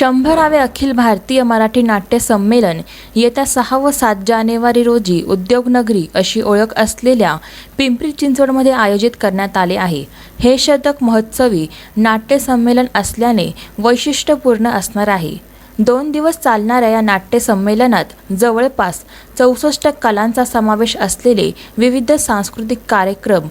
शंभरावे अखिल भारतीय मराठी नाट्य संमेलन येत्या सहा व सात जानेवारी रोजी उद्योगनगरी अशी ओळख असलेल्या पिंपरी चिंचवडमध्ये आयोजित करण्यात आले आहे. हे शतक महोत्सवी नाट्य संमेलन असल्याने वैशिष्ट्यपूर्ण असणार आहे. दोन दिवस चालणाऱ्या या नाट्य संमेलनात जवळपास चौसष्ट कलांचा समावेश असलेले विविध सांस्कृतिक कार्यक्रम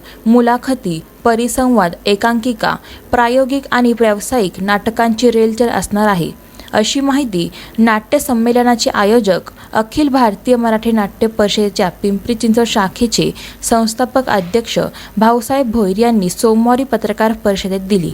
मुलाखती परिसंवाद एकांकिका प्रायोगिक आणि व्यावसायिक नाटकांची रेलचेल असणार आहे. अशी माहिती नाट्य संमेलनाचे आयोजक अखिल भारतीय मराठी नाट्य परिषदेच्या पिंपरी चिंचवड शाखेचे संस्थापक अध्यक्ष भाऊसाहेब भोईर यांनी सोमवारी पत्रकार परिषदेत दिली.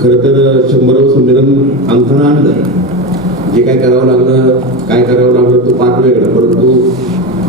खरं तर शंभरावं संमेलन अंगठा आणलं जे काय करावं लागलं काय करावं लागलं तो पाठ वेगळा. परंतु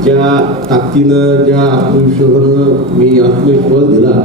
ज्या ताकदीनं ज्या आत्मविश्वासानं मी आत्मविश्वास दिला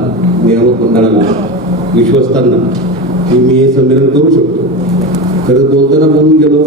नियामक मंडळाला विश्वस्तांना की मी हे संमेलन करू शकतो. खरं बोलताना बोलून गेलो.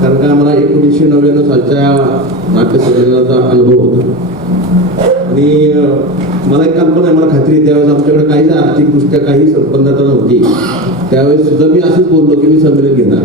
कारण का आम्हाला एकोणीसशे नव्याण्णव सालच्या नाट्य संमेलनाचा अनुभव होता. आणि मला एक कल्पना आहे मला खात्री आहे त्यावेळेस आमच्याकडे काहीच आर्थिकदृष्ट्या काही संपन्नता नव्हती. त्यावेळेस सुद्धा मी असंच बोललो की मी संमेलन घेणार.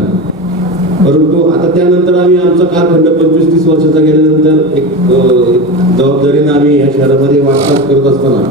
परंतु आता त्यानंतर आम्ही आमचा कालखंड पंचवीस तीस वर्षाचा गेल्यानंतर एक एक जबाबदारीनं आम्ही या शहरामध्ये वाटचाल करत असताना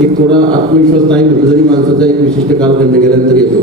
एक थोडा आत्मविश्वास नाही म्हटलं जरी माणसाचा एक विशिष्ट कालखंड गेल्यानंतर येतो.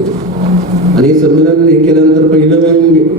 आणि हे संमेलन हे केल्यानंतर पहिलं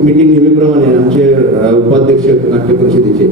मीटिंग नेहमीप्रमाणे आमचे उपाध्यक्ष नाट्य परिषदेचे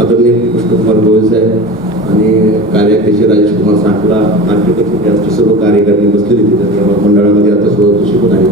आदरणीय कृष्णकुमार गोयल साहेब आणि कार्याध्यक्ष राजेश कुमार साठला नाट्य परिषदे आमचे सर्व कार्यकर्ते बसलेले तिथे मंडळामध्ये आता सुरुवात शिकून आहे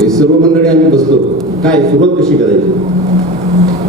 हे सर्व मंडळी आम्ही बसलो. काय सुरुवात कशी करायची?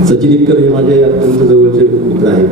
सचिन इतकर हे माझे अत्यंत जवळचे मित्र आहेत.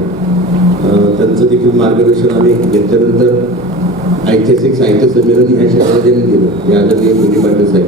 त्यांचं देखील मार्गदर्शन आम्ही घेतल्यानंतर ऐतिहासिक साहित्य संमेलन ह्या शहरात यांनी केलं. या आदरणीय मोदी पाटील साहेब.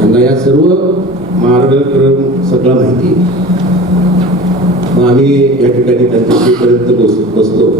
यांना या सर्व मार्गक्रम सगळा माहिती मग आम्ही या ठिकाणी त्यांच्यापर्यंत बस बसतो.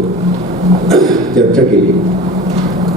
चर्चा केली.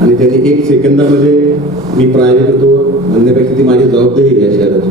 आणि त्यांनी एक सेकंदामध्ये मी प्रायोजित होतो. म्हणण्यापेक्षा ती माझी जबाबदारी या शहराची.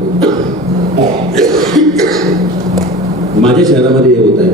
माझ्या शहरामध्ये हे होत आहे.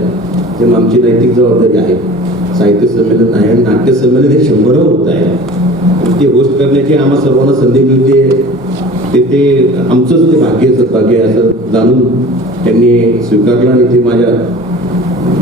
ते आमची नैतिक जबाबदारी आहे. साहित्य संमेलन आहे आणि नाट्य संमेलन हे शंभरवर होत आहे. ते होस्ट करण्याची आम्हा सर्वांना संधी मिळते. ते ते आमचंच ते भाग्य सद्भाग्य आहे असं जाणून त्यांनी स्वीकारलं आणि ते माझ्या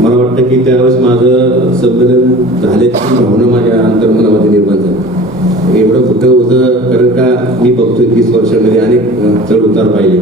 मला वाटतं की त्यावेळेस माझं संमेलन झाल्याची भावना माझ्या अंतर्मनामध्ये निर्माण झाली. एवढं कुठं होतं कारण का मी बघतोय तीस वर्षामध्ये अनेक चढ उतार पाहिले.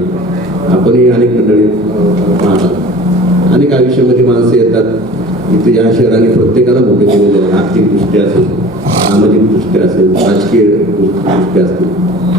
आपणही अनेक मंडळी पाहतात आयुष्यामध्ये माणसं येतात. इथे या शहराने प्रत्येकाला मोठे केलेले आहे आर्थिकदृष्ट्या असेल सामाजिकदृष्ट्या असेल राजकीय दृष्ट्या असतील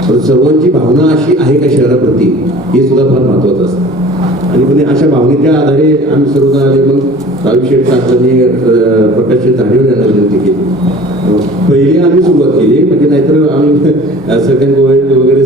पण सर्वांची भावना अशी आहे का शहराप्रती? हे सुद्धा फार महत्वाचं असतं. आणि म्हणजे अशा भावनेच्या आधारे आम्ही सर्वजण आले. मग आयुष्यात शास्त्रांनी प्रकाशित अं, प्रकाश शेठ यांना विनंती केली. पहिली आम्ही सुरुवात केली. म्हणजे नाहीतर आम्ही अं, वगैरे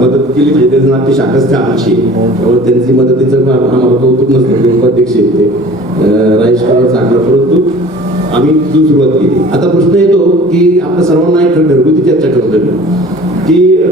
मदत केली म्हणजे त्याचं नाते शाखाच आमची त्यामुळे त्यांची मदतीचं आम्हाला कौतुक नसतं. ते उपाध्यक्ष ते. राजेश साखर परंतु आम्ही तिथून सुरुवात केली. आता प्रश्न येतो की आपल्या सर्वांना एक घरगुती चर्चा करतो मी की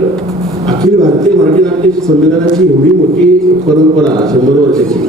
अखिल भारतीय मराठी नाट्य संमेलनाची एवढी मोठी परंपरा शंभर वर्षाची.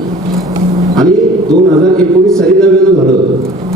आणि दोन हजार एकोणीस साली नव्यानं झालं होतं.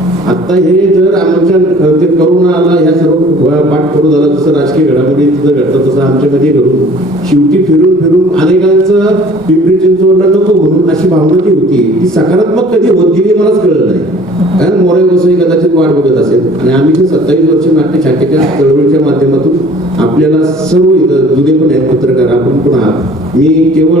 आता हे जर आमच्या ते करोना आला ह्या सर्व पाठ करून झाला जसं राजकीय घडामोडी तिथं घडतं तसं आमच्यामध्ये घडून शेवटी फिरून फिरून अनेकांचं पिंपरी चिंचवडला नको म्हणून अशी भावना जी होती ती सकारात्मक कधी होत गेली मलाच कळलं नाही. कारण मोरे गोसाई कदाचित वाट बघत असेल. आणि आम्ही जे सत्तावीस वर्ष नाट्य चळवळीच्या माध्यमातून आपल्याला सर्व इथं जुने पण आहेत पत्रकार आपण पण आहात. मी केवळ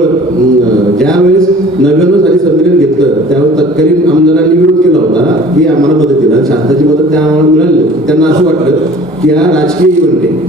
ज्यावेळेस ज्या वेळेस नव्याण्णव साली संमेलन घेतलं त्यावेळेस तत्कालीन आमदारांनी विरोध केला होता की आम्हाला मदतीला शासनाची मदत त्या आम्हाला मिळाली त्यांना असं वाटलं की हा राजकीय इव्हेंट आहे.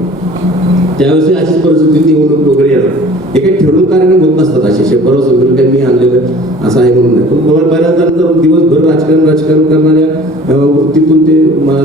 त्यावेळेस अशीच परिस्थिती निवडणूक वगैरे येणार. काही ठेवून कार्यक्रम होत नसतात असे. शंभराव संमेलन काही मी आणलेलं असं आहे म्हणून. नाही पण मला बऱ्याचदा दिवसभर राजकारण राजकारण करणाऱ्या वृत्तीतून ते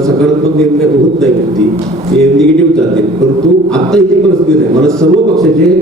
सकारात्मक निर्णय होत नाही वृत्ती. ते निगेटिव्ह जाते परंतु आत्ता ही परिस्थिती नाही मला सर्व पक्षाचे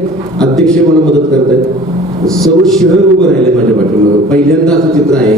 अध्यक्ष मला मदत करतायत. सर्व शहर उभं राहिले माझ्या पाठीमागं. पहिल्यांदा असं चित्र आहे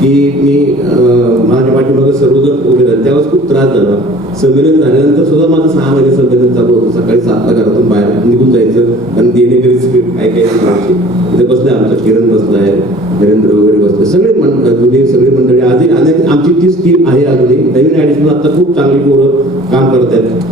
की मी अं, माझ्या पाठीमागं सर्वजण उभे राहिले त्यावेळेस खूप त्रास झाला. संमेलन झाल्यानंतर सुद्धा माझं सहा महिने संमेलन चालू होतं. सकाळी सातला घरातून बाहेर निघून जायचं. आणि देणेकरीच काय काय करायची. इथे बसले आमच्या. किरण बसलाय. नरेंद्र वगैरे बसले. सगळे मंडळ जुने सगळे मंडळी आधी अनेक आमची तीच टीम आहे अजूनही. नवीन ॲडिशनल आता खूप चांगली पोरं काम करत आहेत.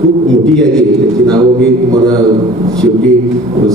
खूप मोठी यादी आहे. त्यांची नावं मी तुम्हाला शेवटी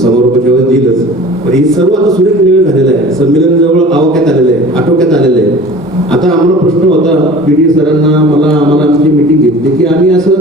समारोपाच्या दिलंच. पण हे सर्व आता सुरेख मेळ झालेलं आहे. संमेलन जवळ आवाक्यात आलेलं आहे. आटोक्यात आलेलं आहे. आता आम्हाला प्रश्न होता पी डी सरांना मला आम्हाला आमची मिटिंग घेतली की आम्ही असं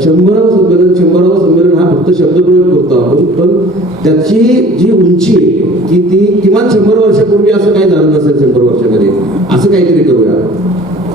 शंभरावं संमेलन शंभरावं संमेलन हा फक्त शब्दप्रयोग करतो आपण. पण त्याची जी उंची आहे की ती किमान शंभर वर्षापूर्वी असं काही झालं नसेल शंभर वर्षामध्ये. असं काहीतरी करूया.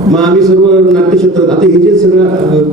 मग आम्ही सर्व नाट्यक्षेत्रात आता हे जे सगळं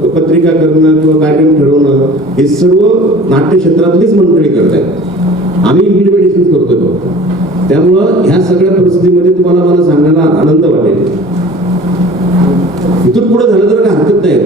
पत्रिका करणं किंवा कार्यक्रम ठरवणं हे सर्व नाट्यक्षेत्रातलीच मंडळी करत आहेत आम्ही इम्प्लिमेंटेशन करतोय फक्त. त्यामुळं ह्या सगळ्या परिस्थितीमध्ये तुम्हाला मला सांगण्याला आनंद वाटेल. इथून पुढे झालं तर काय हरकत नाही.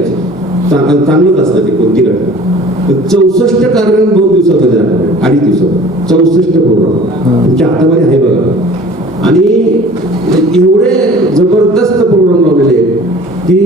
चांग- चांगलंच असतं ते कोणती घटना चौसष्ट कार्यक्रम दोन जाणार आहे अडीच दिवसात. चौसष्ट प्रोग्राम तुमच्या हातामध्ये आहे बघा. आणि एवढे जबरदस्त प्रोग्राम लावलेले आहेत की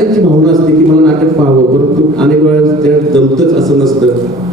अनेकांची भावना असते की मला नाटक पाहावं परंतु अनेक वेळा त्या जमतच असं नसतं.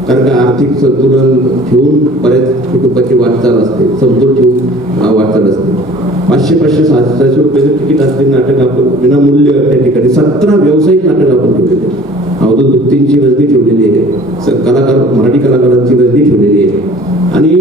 कारण का आर्थिक संतुलन ठेवून बऱ्याच कुटुंबाची वाटचाल असते समतोल ठेवून वाटचाल असते. पाचशे पाचशे सातशे सहाशे रुपयाचं तिकीट असते नाटक आपण विनामूल्य त्या ठिकाणी सतरा व्यावसायिक नाटक आपण ठेवलेले आहे. अवधूत गुप्तींची रजनी ठेवलेली आहे. कलाकार मराठी कलाकारांची रजनी ठेवलेली आहे. आणि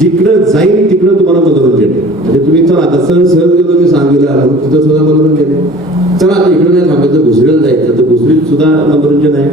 जिकडं जाईल तिकडं तुम्हाला मनोरंजन म्हणजे तुम्ही चला आता सहज सहज तुम्ही सांगितलं तिथं सुद्धा मनोरंजन आहे. चला आता नाही थांबायचं भुसरीला जायचं. तर भुसरीत सुद्धा मनोरंजन आहे.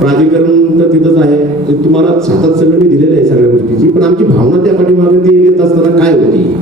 प्राधिकरण तर तिथंच आहे. तुम्हाला हातात सगळं मी दिलेलं आहे सगळ्या गोष्टीची. पण आमची भावना त्या पाठीमागे ती येत असताना काय होती?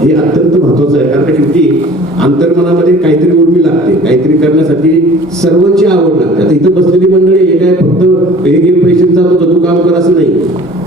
हे अत्यंत महत्वाचं आहे. कारण का शेवटी अंतर्मनामध्ये काहीतरी उर्मी लागते. काहीतरी करण्यासाठी सर्वांची आवड लागते. आता इथं बसलेली मंडळी हे काय फक्त एक एक पैसे जातो तू काम कर असं नाही.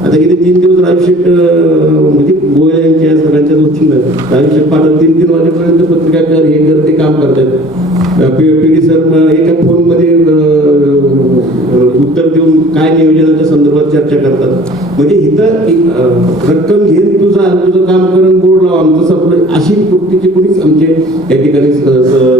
आता किती तीन दिवस राजशेठ म्हणजे गोयल यांच्या सगळ्यांच्या दृष्टीनं राजशेठ पाटील तीन तीन वाजेपर्यंत पत्रिका कर हे कर ते काम करतात. पी डी सर एका फोनमध्ये उत्तर देऊन काय नियोजनाच्या संदर्भात चर्चा करतात? म्हणजे इथं रक्कम घेऊन तुझा तुझं काम करून बोर्ड लाव आमचं सप्लाय अशी कृतीची कुणीच आमचे या ठिकाणी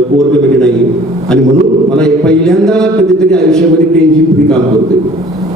कोर कमिटी नाही आणि म्हणून मला हे पहिल्यांदा कधीतरी आयुष्यामध्ये टेन्शन फ्री काम करतोय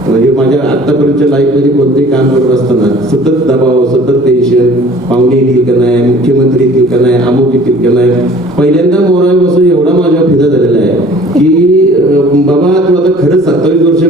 म्हणजे माझ्या आतापर्यंतच्या लाईफमध्ये कोणतेही काम करत असताना सतत दबाव सतत टेन्शन पाहुणे येतील का नाही मुख्यमंत्री येतील का नाही अमुक येतील का नाही पहिल्यांदा मोराय बसून एवढा माझ्या फिदा झालेला आहे की अं, बाबा तू आता खरंच सत्तावीस वर्ष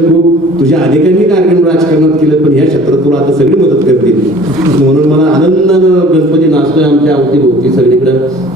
खूप तुझ्या अनेकांनी कार्यक्रम राजकारणात केलं पण ह्या क्षेत्रात तुला आता सगळी मदत करतील. म्हणून मला आनंदानं गणपती नाचतोय आमच्या अवतीभोवती सगळीकडं.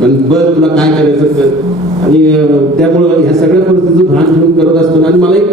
आणि बस तुला काय करायचं कर आणि त्यामुळं ह्या सगळ्या परिस्थितीचं भान ठेवून करत असताना आणि मला एक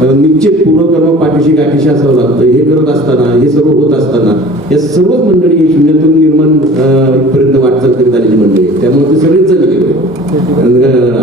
निश्चित पूर्वकर्म पाठीशी गाठीशी असावं लागतं. हे करत असताना हे सर्व होत असताना या सर्वच मंडळी शून्यातून निर्माण इथपर्यंत वाटचाल करीत आलेली मंडळी त्यामुळे ते सगळेच जण गेले.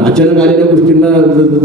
अचानक आलेल्या गोष्टींना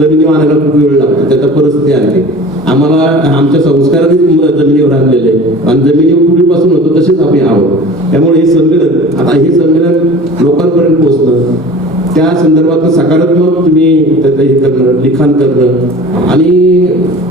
जमिनी आणायला खूप वेळ लागतो. त्याचा परिस्थिती आणते आम्हाला आमच्या संस्कारानेच जमिनीवर आणलेले आहे. आणि जमिनीवर पूर्वीपासून होतो तसेच आम्ही आहोत. त्यामुळे हे संमेलन आता हे संमेलन लोकांपर्यंत होतं त्या संदर्भात सकारात्मक तुम्ही त्याचं हे करणं लिखाण करणं आणि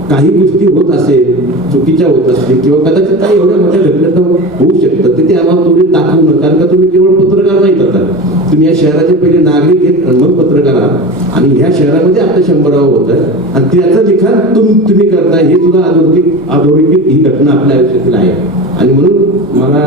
काही गोष्टी होत असेल चुकीच्या होत असतील किंवा कदाचित काही एवढ्या मोठ्या घटनेत होऊ शकतं ते ते आम्हाला त्वरित दाखवणं कारण का तुम्ही केवळ पत्रकार नाहीत आता. तुम्ही या शहराचे पहिले नागरिक आहेत मग पत्रकार आहात. आणि ह्या शहरामध्ये आता शंभरावं होत आहे आणि त्याचं लिखाण तुम तुम्ही करताय हे सुद्धा अधोरेखित अधोरेखित ही घटना आपल्या आयुष्यातील आहे. आणि म्हणून मला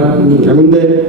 आनंद आहे.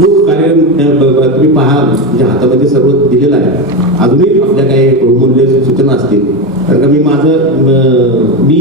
खूप कार्य तुम्ही पहा म्हणजे हातामध्ये सर्व दिलेलं आहे. अजूनही आपल्या काही बहुमूल्य सूचना असतील. कारण का मी माझं मी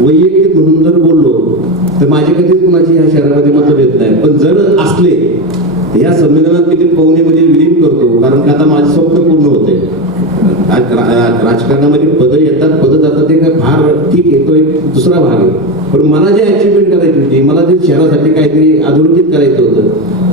वैयक्तिक म्हणून जर बोललो तर माझे कधीच कुणाची ह्या शहरामध्ये मतभेद नाही पण जर असले या संमेलनात मी ते पवनेमध्ये विलीन करतो कारण की आता माझं स्वप्न पूर्ण होते. राजकारणामध्ये पदं येतात पदं जातात ते काय फार ठीक येतो एक दुसरा भाग आहे. पण मला जे अचिव्हमेंट करायची होती मला जे शहरासाठी काहीतरी अधोरेखित करायचं होतं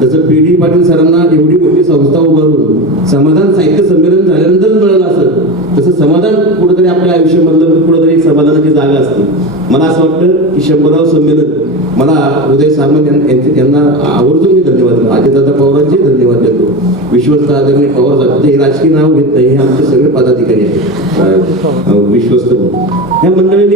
तसं पी डी पाटील सरांना एवढी मोठी संस्था उभारून समाधान साहित्य संमेलन झाल्यानंतर मिळालं असं तसं समाधान कुठंतरी आपल्या आयुष्यामधलं कुठंतरी समाधानाची जागा असते. मला असं वाटतं की शंभराव संमेलन मला उदय सामंत यां- यांचे- यांना आवर्जून मी धन्यवाद देतो. अजितदादा पवारांचे धन्यवाद देतो. विश्वस्त आदरणीय पवार साहेब हे राजकीय नाव घेत नाही हे आमचे सगळे पदाधिकारी आहेत. विश्वस्त या ह्या मंडळींनी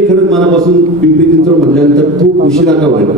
खरंच मनापासून पिंपरी चिंचवड म्हटल्यानंतर खूप उशिरा का व्हायला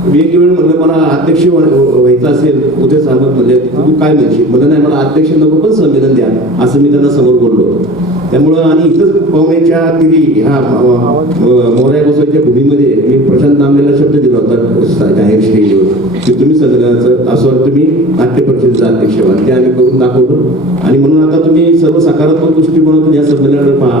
एक वेळ म्हणलं मला अध्यक्ष व्हायचं असेल उदय सामंत म्हणले तू काय म्हणशील? म्हणलं नाही मला अध्यक्ष नको पण संमेलन द्या. असं मी त्यांना समोर बोललो. होतो त्यामुळं आणि इथंच पाहुण्याच्या तिरी ह्या मोऱ्या गोसाईच्या भूमीमध्ये मी प्रशांत नामलेला शब्द दिला होता जाहीर स्टेजवर. की तुम्ही संमेलनाचं असं तुम्ही नाट्य परिषदेचा अध्यक्ष व्हा. ते आम्ही करून दाखवलं आणि म्हणून आता तुम्ही सर्व सकारात्मक दृष्टिकोनातून या संमेलनाकडे पहा.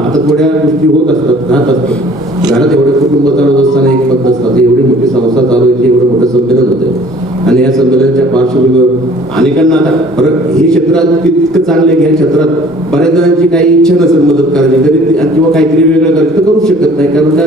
आता थोड्या गोष्टी होत असतात राहत असतात. घरात एवढे कुटुंब चालत असताना एक पद एवढी मोठी संस्था चालवायची एवढं मोठं संमेलन होतं. आणि या संमेलनाच्या पार्श्वभूमीवर अनेकांना आता परत हे क्षेत्रात इतकं चांगलं आहे की या क्षेत्रात बऱ्याच जणांची काही इच्छा नसेल मदत करायची तरी किंवा काहीतरी वेगळं करायचं तर करू शकत नाही. कारण का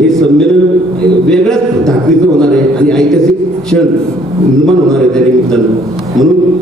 हे संमेलन वेगळ्याच धाकणीचं होणार आहे आणि ऐतिहासिक क्षण निर्माण होणार आहे त्या निमित्तानं. म्हणून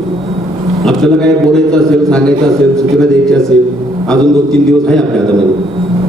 आपल्याला काय बोलायचं असेल सांगायचं असेल सूचना द्यायची असेल अजून दोन तीन दिवस आहे आपल्या हातामध्ये.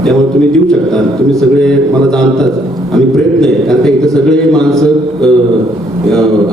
त्यामुळे तुम्ही देऊ शकता. तुम्ही सगळे मला जाणताच आम्ही प्रयत्न आहे. कारण का इथं सगळे माणसं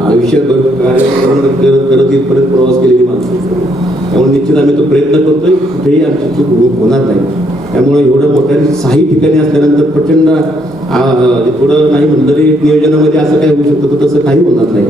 आयुष्यभर कार्य करत करत इथपर्यंत प्रवास केलेली माणसं त्यामुळे निश्चित आम्ही तो प्रयत्न करतोय. कुठेही आमची चूक हो-, होणार नाही. त्यामुळे एवढं मोठ्या साही ठिकाणी असल्यानंतर प्रचंड म्हणजे थोडं नाही म्हणलं तरी नियोजनामध्ये असं काय होऊ शकतं तर तसं काही होणार नाही.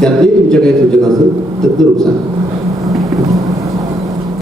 त्यातही तुमच्या काही सूचना असेल तर जरूर सांगा.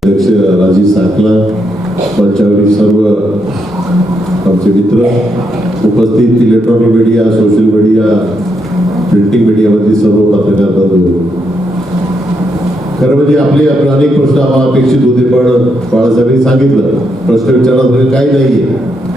अध्यक्ष राजीव साकला सर्व आमचे मित्र उपस्थित electronic media social media printing मीडियामधली सर्व पत्रकार बंधू. खरं म्हणजे आपले अनेक प्रश्न आम्हाला अपेक्षित होते पण बाळासाहेबांनी सांगितलं प्रश्न विचारण्यासारखं काही नाहीये.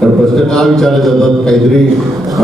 कारण प्रश्न का विचारले जातात? काहीतरी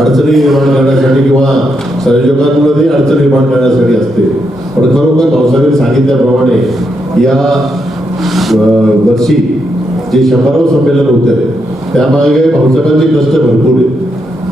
अडचणी निर्माण करण्यासाठी किंवा संयोजकांमध्ये अडचण निर्माण करण्यासाठी असते. पण खरोखर भाऊसाहेबांनी सांगितल्याप्रमाणे या वर्षी जे शंभराव संमेलन होतं त्यामागे भाऊसाहेबांचे कष्ट भरपूर आहेत.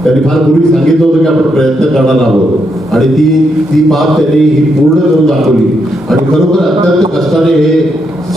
त्यांनी फार पूर्वी सांगितलं होतं की आपण प्रयत्न करणार आहोत. आणि ती ती बाब त्यांनी ही पूर्ण करून दाखवली. आणि खरोखर अत्यंत कष्टाने हे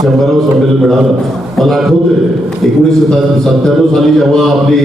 शंभराव संमेलन मिळालं. मला आठवतंय एकोणीसशे सत्त्याण्णव साली जेव्हा आपली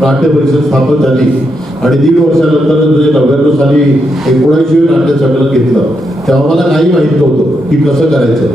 नाट्य परिषद स्थापन झाली आणि दीड वर्षानंतर म्हणजे नव्याण्णव साली एकोणऐंशी नाट्य संमेलन घेतलं तेव्हा मला काही माहीत नव्हतं की कसं करायचं.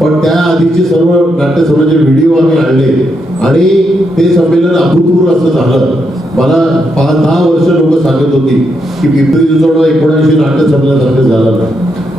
पण त्या आधीचे सर्व नाट्य व्हिडिओ आम्ही आणले. आणि ते संमेलन अभूतपूर्व असं झालं. मला पाच दहा वर्ष लोक सांगत होती की पिंपरी चिंचवडला एकोणऐंशी नाट्य संमेलनासारखं झालं.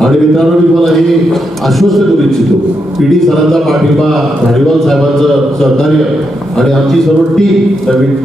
आणि मित्रांनो मी तुम्हाला हे आश्वस्त करू इच्छितो. पी डी सरांचा पाठिंबा धारीवाल साहेबांचं सहकार्य आणि आमची सर्व टीम नवीन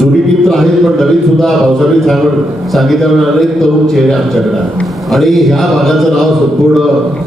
जुनी मित्र आहेत पण नवीन सुद्धा भाऊसाहेब साहेब सांगितल्यामुळे अनेक तरुण चेहरे आमच्याकडे आहेत. आणि ह्या भागाचं नाव संपूर्ण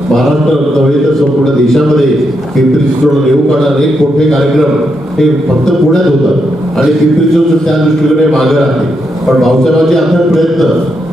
महाराष्ट्र नव्हे तर संपूर्ण देशामध्ये पिंपरी चिंचवड नेऊ काढा एक मोठे कार्यक्रम हे फक्त पुण्यात होतात आणि पिंपरी चिंचवड त्या दृष्टीकडे मागे राहते. पण भाऊसाहेबांचे अथक प्रयत्न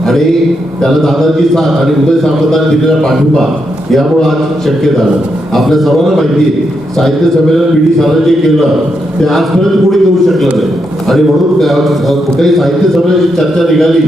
आणि त्याला दादाची साथ आणि उदय सामंतांनी दिलेला पाठिंबा यामुळे आज शक्य झालं. आपल्या सर्वांना माहिती आहे साहित्य संमेलन पी डी सरांनी केलं ते आजपर्यंत कोणी करू शकलं नाही. आणि म्हणून कुठेही साहित्य संमेलनाची चर्चा निघाली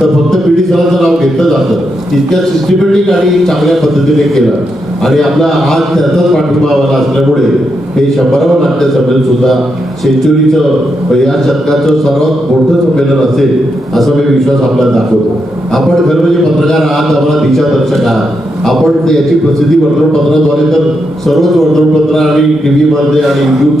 तर फक्त पी डी सरांचं नाव घेतलं जातं. इतक्या सिस्टमॅटिक आणि चांगल्या पद्धतीने केलं. आणि आपला आज त्याचाच पाठिंबा आम्हाला असल्यामुळे हे शंभरावं नाट्य संमेलन सुद्धा सेंचुरीचं या शतकाचं सर्वात मोठं संमेलन असेल असा मी विश्वास आपल्याला दाखवतो. आपण खरं म्हणजे पत्रकार आहात आम्हाला दिशादर्शक आहात. आपण याची प्रसिद्धी वर्तमानपत्राद्वारे तर सर्वच वर्तमानपत्र आणि टी व्हीमध्ये आणि युट्यूब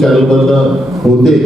चॅनलमधनं होते.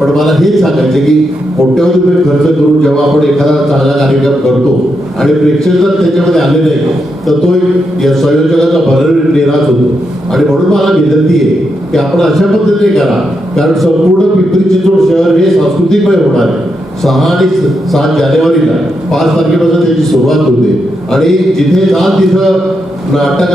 पण मला हेच सांगायचं की कोट्यावधी रुपये खर्च करून जेव्हा आपण एखादा चांगला कार्यक्रम करतो आणि प्रेक्षक जर त्याच्यामध्ये आले नाही तर तो एक या संयोजकाचा भर निराश होतो. आणि म्हणून मला विनंती आहे की आपण अशा पद्धतीने करा. कारण संपूर्ण पिंपरी चिंचवड शहर हे सांस्कृतिकमय होणार आहे. सहा आणि सात जानेवारीला पाच तारखेपासून त्याची सुरुवात होते. आणि जिथे जात तिथं नाटक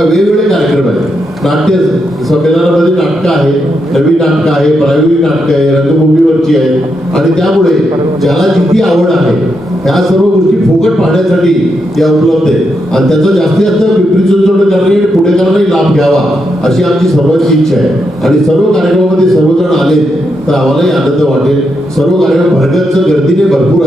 वेगवेगळे कार्यक्रम आहेत. नाट्य संमेलनामध्ये नाटकं आहेत नवीन नाटकं आहे प्रायोगिक नाटकं आहे रंगभूमीवरची आहेत. आणि त्यामुळे ज्याला जितकी आवड आहे ह्या सर्व गोष्टी फुकट पाहण्यासाठी त्या उपलब्ध आहेत. आणि त्याचा जास्तीत जास्त पिंपरी चिंचवडकरांनी आणि पुणेकरांनाही लाभ घ्यावा अशी आमची सर्वांची इच्छा आहे. आणि सर्व कार्यक्रमामध्ये सर्वजण आले तर आम्हालाही आनंद वाटेल. सर्व कार्यक्रम भरगतच गर्दीने भरपूर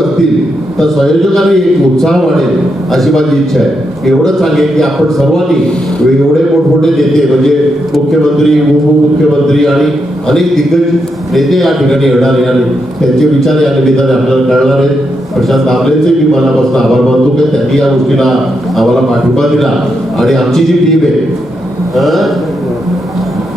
असतील तर संयोजकांनी एक उत्साह वाढेल अशी माझी इच्छा आहे. एवढंच सांगेल की आपण सर्वांनी एवढे मोठमोठे नेते म्हणजे मुख्यमंत्री उपमुख्यमंत्री आणि अनेक दिग्गज नेते या ठिकाणी येणार आणि त्यांचे विचार या निमित्ताने आपल्याला कळणार आहेत. प्रशांत दाबलेंचे मी मनापासून आभार मानतो की त्यांनी या गोष्टीला आम्हाला पाठिंबा दिला आणि आमची जी टीम आहे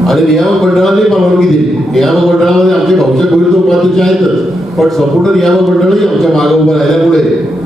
आणि नियामक मंडळाने परवानगी दिली. नियामक मंडळामध्ये आमचे भाऊचे गोविंद उपाध्यक्ष आहेतच पण संपूर्ण नियामक मंडळही आमच्या मागे उभं राहिल्यामुळे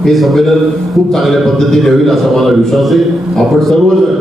हे संमेलन खूप चांगल्या पद्धतीने होईल असा मला विश्वास आहे. आपण सर्वजण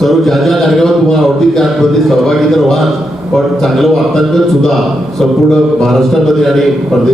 सर्व ज्या ज्या कार्यक्रमात तुम्हाला आवडतील त्यामध्ये सहभागी तर व्हा. पण चांगलं वार्तांकन सुद्धा संपूर्ण महाराष्ट्रामध्ये आणि परदे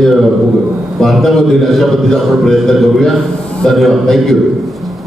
भारतामध्ये अशा पद्धतीचा आपण प्रयत्न करूया. धन्यवाद. थँक्यू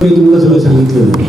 मी तुम्हाला सगळं सांगितलं.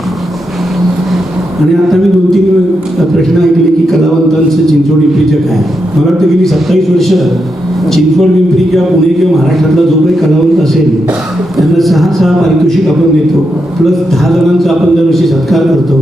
आणि आता मी दोन तीन प्रश्न ऐकले की कलावंतांचं चिंचवड पिंपरीचं काय मला वाटतं गेली सत्तावीस वर्ष चिंचवड पिंपरी किंवा पुणे किंवा महाराष्ट्रातला जो काही कलावंत असेल त्यांना सहा सहा पारितोषिक आपण देतो. प्लस दहा जणांचा आपण दरवर्षी सत्कार करतो.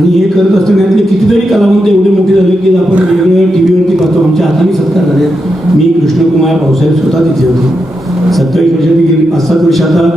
आणि हे करत असताना यातले कितीतरी कलावंत एवढे मोठे झाले की आपण वेगवेगळ्या टी व्हीवरती पाहतो. आमच्या हाताने सत्कार झाले. मी कृष्णकुमार भाऊसाहेब स्वतः तिथे होते. सत्तावीस वर्षाची गेली पाच सात वर्ष आता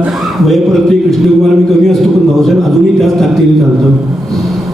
वयपरत्वे कृष्णकुमार मी कमी असतो पण भाऊसाहेब अजूनही त्याच ताकदीने चालतो.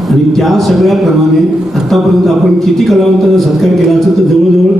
आणि त्या सगळ्याप्रमाणे आत्तापर्यंत आपण किती कलावंतांचा सत्कार केला असेल तर जवळजवळ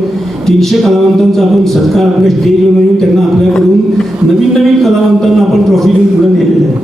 तीनशे कलावंतांचा आपण सत्कार आपल्या स्टेजवर येऊन त्यांना आपल्याकडून नवीन नवीन कलावंतांना आपण ट्रॉफी देऊन पुढे नेलेलं आहे.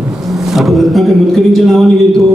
आपण रत्नाकर मतकरींच्या नावाने देतो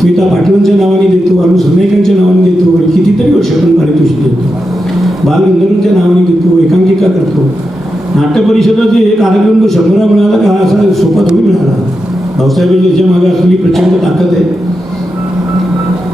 स्मिता पाटलांच्या नावाने देतो अरुण सुनाईकांच्या नावाने देतो आणि कितीतरी वर्ष आपण पारितोषिक देतो. बालगंधर्वांच्या नावाने देतो एकांकिका करतो. नाट्य परिषदाचे हे कार्यक्रम तो शंभरा मिळाला का असा सोपा थोडी मिळाला. भाऊसाहेबांची त्याच्यामागे असलेली प्रचंड ताकद आहे.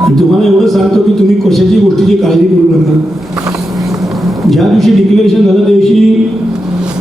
आणि तुम्हाला एवढं सांगतो की तुम्ही कशाची गोष्टीची काळजी करू नका. ज्या दिवशी डिक्लेरेशन झालं त्या दिवशी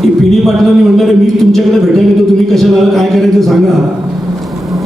पी डी पाटलांनी म्हणणार मी तुमच्याकडे भेटायला येतो तुम्ही कशाला काय करायचं सांगा.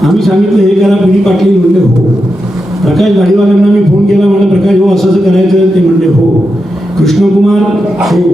आम्ही सांगितलं हे करा पी डी पाटील म्हणले हो. प्रकाश गाडीवाल्यांना मी फोन केला म्हणलं प्रकाश हो असं असं करायचं. ते म्हणले हो. कृष्णकुमार हो.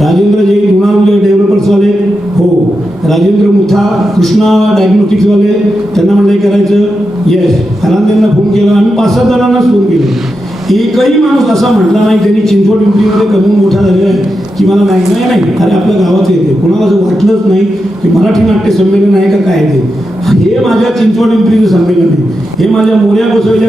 राजेंद्र जैन ऋणाल डेव्हलपर्सवाले हो. राजेंद्र मुथा कृष्णा डायग्नोस्टिक्सवाले त्यांना म्हणलं हे करायचं. येस फलांद्यांना फोन केला. आम्ही पाच सात जणांनाच फोन केले. एकही माणूस असा म्हटला नाही त्यांनी चिंचवड पिंपरीमध्ये कमवून मोठा झालेला आहे. की मला नाही नाही नाही. अरे आपल्या गावात येते. कोणाला असं वाटलंच नाही की मराठी नाट्य संमेलन आहे का काय ते. हे माझ्या चिंचवड पिंपरीचं संमेलन आहे. हे माझ्या मोर्या गोसावीच्या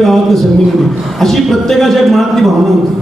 गावातलं संमेलन आहे. अशी प्रत्येकाच्या मनातली भावना होती.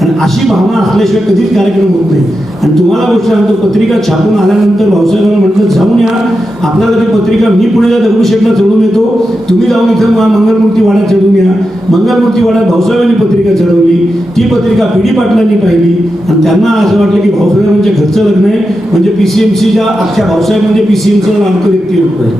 आणि अशी भावना असल्याशिवाय कधीच कार्यक्रम होत नाही. आणि तुम्हाला गोष्ट सांगतो पत्रिका छापून आल्यानंतर भाऊसाहेबांना म्हटलं जाऊन या. आपल्याला ती पत्रिका मी पुण्याच्या दगडूशेठला चढून येतो. तुम्ही जाऊन इथं मा- मंगलमूर्ती वाड्यात चढून या. मंगलमूर्ती वाड्यात भाऊसाहेबांनी पत्रिका चढवली. ती पत्रिका पी. डी. पाटलांनी पाहिली. आणि त्यांना असं वाटलं की भाऊसाहेबांच्या घरचं लग्न आहे. म्हणजे पी सी एम सीच्या अख्ख्या भाऊसाहेब म्हणजे पी सी एम सीला व्यक्ती होत. आहे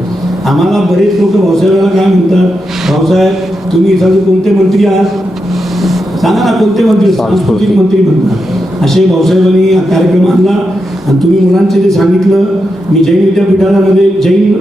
आम्हाला बरेच लोक भाऊसाहेबाला काय म्हणतात? भाऊसाहेब तुम्ही इथं कोणते मंत्री आहात? सांगा ना कोणते मंत्री? सांस्कृतिक मंत्री म्हणतात. असे भाऊसाहेबांनी कार्यक्रम आणला. आणि तुम्ही मुलांचे जे सांगितलं मी जैन विद्यापीठामध्ये जैन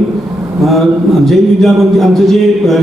जैन विद्यापीठ आमचं जे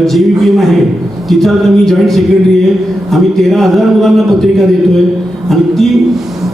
जे व्ही पी एम आहे तिथं आता मी जॉईंट सेक्रेटरी आहे. आम्ही तेरा हजार मुलांना पत्रिका देतोय. आणि ती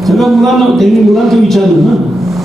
सगळ्या मुलांना त्यांनी मुलांचं विचारलं ना.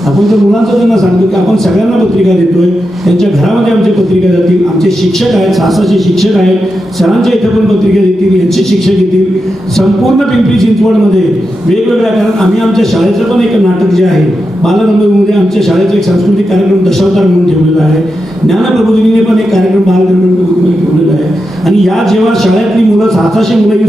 आपण तर मुलांचं त्यांना सांगतो की आपण सगळ्यांना पत्रिका देतोय. त्यांच्या घरामध्ये आमच्या पत्रिका जातील. आमचे शिक्षक आहेत सहासाचे शिक्षक आहेत. सरांच्या इथं पण पत्रिका देतील यांचे शिक्षक येतील. संपूर्ण पिंपरी चिंचवडमध्ये वेगवेगळ्या कारण आम्ही आमच्या शाळेचं पण एक नाटक जे आहे बालरंगमध्ये आमच्या शाळेचा एक सांस्कृतिक कार्यक्रम दशावतार म्हणून ठेवलेला आहे. ज्ञानप्रबोधिनीने पण एक कार्यक्रम बालरंगमध्ये ठेवलेला आहे. आणि या जेव्हा शाळेतली मुलं सहासाशे मुलं येऊन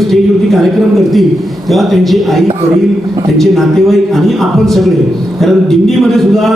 स्टेजवरती कार्यक्रम करतील तेव्हा त्यांची आई वडील त्यांचे नातेवाईक आणि आपण सगळे. कारण दिंडीमध्ये सुद्धा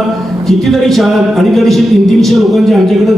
कितीतरी शाळा आणि अडीचशे तीन तीनशे लोकांचे आमच्याकडे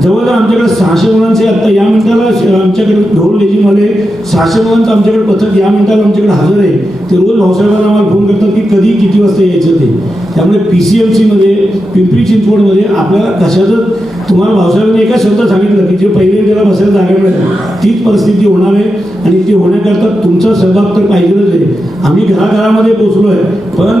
जवळजवळ आमच्याकडे सहाशे मुलांचे आता या मिनिटाला आमच्याकडे ढोल लेझिमवाले सहाशे मुलांचं आमच्याकडे पथक या मिनिटाला आमच्याकडे हजर आहे. ते रोज भाऊसाहेबांना आम्हाला फोन करतात की कधी किती वाजता यायचं ते. त्यामुळे पी सी एम सीमध्ये पिंपरी चिंचवडमध्ये आपल्याला कशाचं तुम्हाला भाऊसाहेबांनी एका शब्दात सांगितलं की जे पहिले त्याला बसायला जागा मिळेल तीच परिस्थिती होणार आहे आणि ती होण्याकरता तुमचा सहभाग तर पाहिजेच आहे. आम्ही घराघरामध्ये पोचलो आहे पण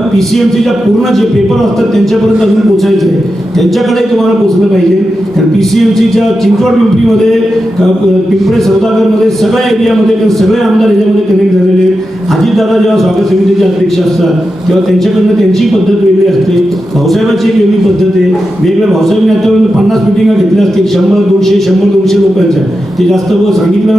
पी सी एम सीच्या पूर्ण जे पेपर असतात त्यांच्यापर्यंत अजून पोचायचं आहे. त्यांच्याकडे तुम्हाला पोचलं पाहिजे. कारण पी सी एम सीच्या चिंचवड पिंपरीमध्ये क- पिंपळे सौदागरमध्ये सगळ्या एरियामध्ये सगळे आमदार याच्यामध्ये कनेक्ट झालेले आहेत. अजितदादा जेव्हा स्वागत समितीचे अध्यक्ष असतात तेव्हा त्यांच्याकडनं त्यांची पद्धत वेगळी असते. भाऊसाहेबांची एक वेगळी पद्धत आहे. वेगळ्या भाऊसाहेबांनी आतापर्यंत पन्नास मिटिंगा घेतल्या असतील. शंभर दोनशे शंभर दोनशे लोकांच्या. ते जास्त व सांगितलं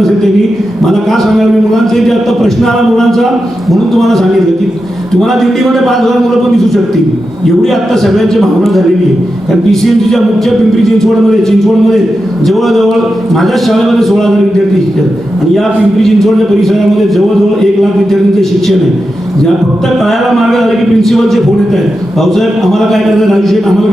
नसेल त्यांनी. मला का सांगायला मी मुलांचे जे आता प्रश्न आला मुलांचा म्हणून तुम्हाला सांगितलं. की तुम्हाला दिल्लीमध्ये पाच हजार मुलं पण दिसू शकतील. एवढी आत्ता सगळ्यांची भावना झालेली आहे. कारण पी सी एम सीच्या मुख्य पिंपरी चिंचवडमध्ये चिंचवडमध्ये जवळजवळ माझ्याच शाळेमध्ये सोळा हजार विद्यार्थी शिकतात आणि या पिंपरी चिंचवडच्या परिसरामध्ये जवळजवळ एक लाख विद्यार्थ्यांचे शिक्षण आहे. ज्या फक्त कळायला मागे आलं की प्रिन्सिपलचे फोन येत आहेत भाऊसाहेब आम्हाला काय करायचं? राजू शेठ आम्हाला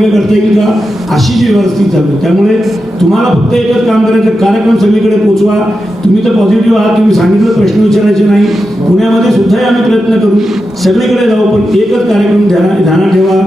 काय करता येईल का? अशी जी व्यवस्थित चालू त्यामुळे तुम्हाला फक्त एकच काम करायचं कार्यक्रम सगळीकडे पोचवा. तुम्ही तर पॉझिटिव्ह आहात. तुम्ही सांगितलं प्रश्न विचारायचे नाही. पुण्यामध्ये सुद्धाही आम्ही प्रयत्न करू. सगळीकडे जाऊ पण एकच कार्यक्रम ध्याना ध्यानात ठेवा.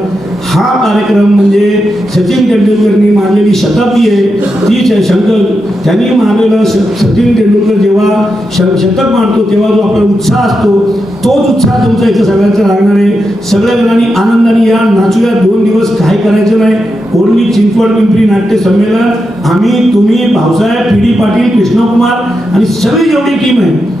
हा कार्यक्रम म्हणजे सचिन तेंडुलकरनी मारलेली शताब्दी आहे. ती शंकर त्यांनी मारलेलं सचिन तेंडुलकर जेव्हा श शतक मारतो तेव्हा जो आपला उत्साह असतो तोच उत्साह तुमचा इथं सगळ्यांचा लागणार आहे. सगळ्या जणांनी आनंदाने या नाचूया. दोन दिवस काय करायचं नाही. कोणी चिंचवड पिंपरी नाट्य संमेलन. आम्ही तुम्ही भाऊसाहेब पी डी पाटील कृष्णकुमार आणि सगळी जेवढी टीम आहे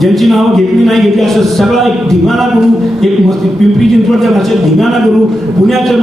ज्यांची नावं घेतली नाही घेतली असं सगळा एक धिंगाणा करू एक मस्त पिंपरी चिंचवडच्या भाषेत धिंगाणा करू पुण्याच्या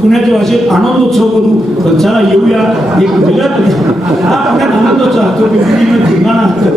पुण्याच्या भाषेत आनंदोत्सव करू. तर चला येऊया. एक वेगळ्या हा पुण्यात आनंदोत्सव असतो पिंपरी धिंगाणा असतो.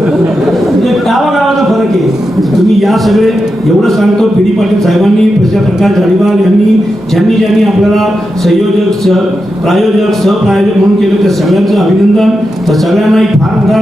म्हणजे गावागावाचा फरक आहे. तुम्ही या सगळे एवढं सांगतो पी डी पाटील साहेबांनी प्रजा प्रकाश झाडीवाल यांनी ज्यांनी ज्यांनी आपल्याला संयोजक सह प्रायोजक सहप्रायोजक म्हणून केलं त्या सगळ्यांचं अभिनंदन. तर सगळ्यांनाही फार मोठा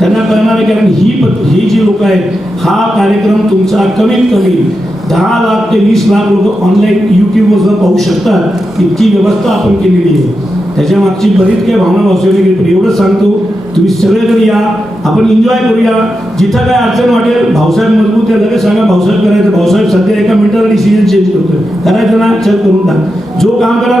त्यांना कळणार आहे कारण ही ही जी लोक आहेत हा कार्यक्रम तुमचा कमीत कमी दहा लाख ते वीस लाख लोक ऑनलाईन युट्यूबवर पाहू शकतात. इतकी व्यवस्था आपण केलेली आहे. त्याच्या मागची बरीच काही भावना भावसाहेब पण एवढंच सांगतो तुम्ही सगळेजण या. आपण एन्जॉय करूया. जिथं काय अडचण वाटेल भाऊसाहेब मजबूत आहे लगेच सांगा भाऊसाहेब करायचं. भाऊसाहेब सध्या एका मिनिटाला डिसिजन चेंज करतोय. करायचं ना चल करून टाक. जो काम करा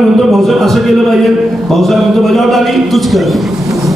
म्हणतो भाऊसाहेब असं केलं पाहिजे. भाऊसाहेब म्हणतो बजावट आली तूच कर.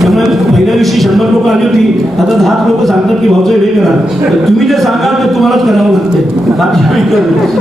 त्यामुळे पहिल्या दिवशी शंभर लोक आली होती. आता दहा लोक सांगतात की भाऊचं हे करा. तर तुम्ही जे सांगाल ते तुम्हालाच करावं लागते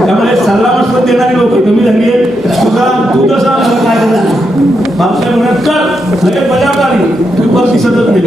त्यामुळे सल्ला मसलत देणारी लोक कमी झाली आहे तुझा तू कसा काय करायचं बापसाहेब म्हणत कर लगेच बजावत आली तुम्ही परत दिसतच नाही.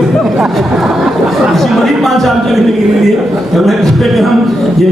अशी बरीच माणसं आमच्याकडे गेलेली आहे त्यामुळे कार्यक्रम हे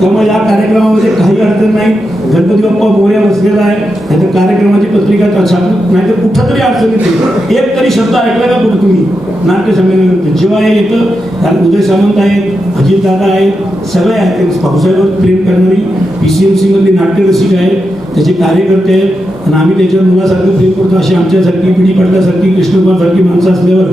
त्यामुळे या कार्यक्रमामध्ये काही अडचण नाही. गणपती बाप्पा मोर्या बसलेला आहे. नाहीतर कार्यक्रमाची पत्रिका छापून नाही तर कुठं तरी अडचण येते. एक तरी शब्द ऐकला का कुठं तुम्ही? नाट्य संमेलन जेव्हा हे येतं कारण उदय सामंत आहेत अजित दादा आहेत सगळे आहेत. भाऊसाहेबांवर प्रेम करणारी पी सी एम सीमधली नाट्यरसिक आहेत. त्याचे कार्यकर्ते आहेत. आणि आम्ही त्याच्यावर मुलासारखं प्रेम करतो. अशी आमच्यासारखी पिढी पडल्यासारखी कृष्णकुमारसारखी माणसं असल्यावर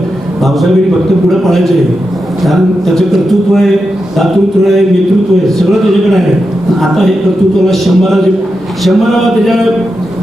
भाऊसाहेबांनी फक्त पुढं पडायचं आहे. कारण त्याचं कर्तृत्व आहे दातृत्व आहे नेतृत्व आहे सगळं त्याच्याकडे आहे. आता हे कर्तृत्वाला शंभराचे शंभराला त्याच्या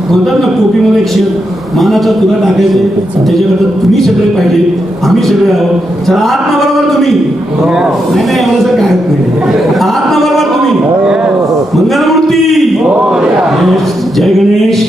म्हणतात ना टोपीमध्ये एक शेत मानाचा तुला टाकायचे त्याच्याकडे तुम्ही सगळे पाहिजे आम्ही सगळे आहोत. चला आहात ना बरोबर तुम्ही. नाही नाही मला सर काय होत नाही. आहात ना बरोबर तुम्ही. मंगलमूर्ती. जय गणेश.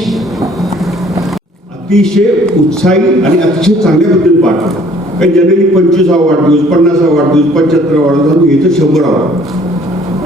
अतिशय उत्साही आणि अतिशय चांगल्या पद्धतीने पाठवतो काही कारण जनरली पंचवीसावा वाढदिवस पन्नासावा वाढदिवस पंच्याहत्तर वाढदिवस हे तर शंभरावा.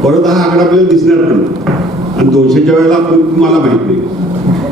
परत हा आकडा आपल्याला दिसणार पण नाही. आणि दोनशेच्या वेळेला आपण मला माहीत नाही.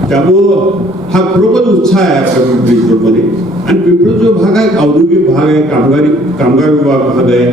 त्यामुळं हा खरोखर उत्साह आहे आपल्या आणि पिंपरी जो भाग आहे औद्योगिक भाग आहे कामगारी कामगार विभाग भाग आहे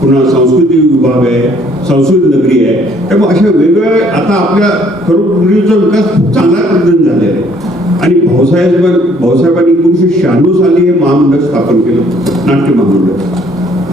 पुन्हा सांस्कृतिक विभाग आहे सांस्कृतिक नगरी आहे. त्यामुळे अशा वेगवेगळ्या आता आपल्या खरोखरीचा विकास खूप चांगल्या पद्धतीने झालेला आहे. आणि भाऊसाहेब भाऊसाहेबांनी एकोणीसशे शहाण्णव साली हे महामंडळ स्थापन केलं नाट्य महामंडळ.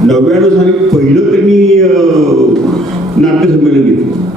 नव्याण्णव साली पहिलं त्यांनी नाट्य नाट्यसंमेलन घेतलं.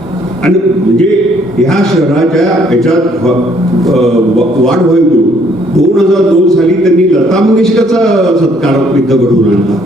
आणि म्हणजे ह्या शहराच्या याच्यात वाढ होईल म्हणून दोन हजार दोन साली त्यांनी लता मंगेशकरचा सत्कार इथं घडवून आणला.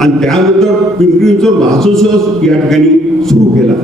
आणि त्यानंतर पिंपरी चिंचवड या ठिकाणी सुरू केला.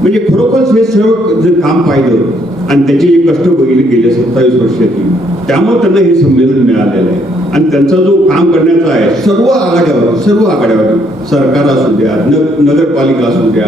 म्हणजे खरोखरच हे सर्व जे काम पाहिलं आणि त्याचे जे कष्ट बघितले गेले सत्तावीस वर्षाची. त्यामुळे त्यांना हे संमेलन मिळालेलं आहे. आणि त्यांचा जो काम करण्याचा आहे सर्व आघाड्यावर सर्व आघाड्यावर सरकार असू द्या न नगरपालिका असू द्या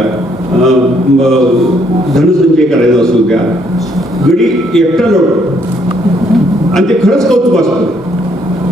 धनसंचय करायचा असू द्या गडी एकटा लढतो. आणि ते खरंच कौतुक असतं.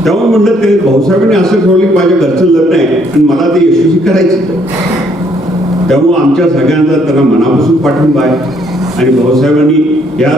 तेव्हा म्हणलं ते भाऊसाहेबांनी असं ठरवलं की माझ्या घरचं लग्न आहे आणि मला ते यशस्वी करायचं त्यामुळं आमच्या सगळ्यांचा त्यांना मनापासून पाठिंबा आहे. आणि भाऊसाहेबांनी या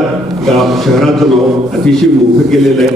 गाव शहराचं नाव अतिशय मोठं केलेलं आहे.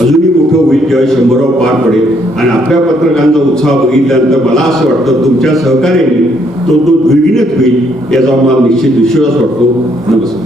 अजूनही मोठं होईल जेव्हा शंभराव पार पडेल. आणि आपल्या पत्रकारांचा उत्साह बघितल्यानंतर मला असं वाटतं तुमच्या सहकार्याने तो तो द्विगुणित होईल याचा मला निश्चित विश्वास वाटतो. नमस्कार.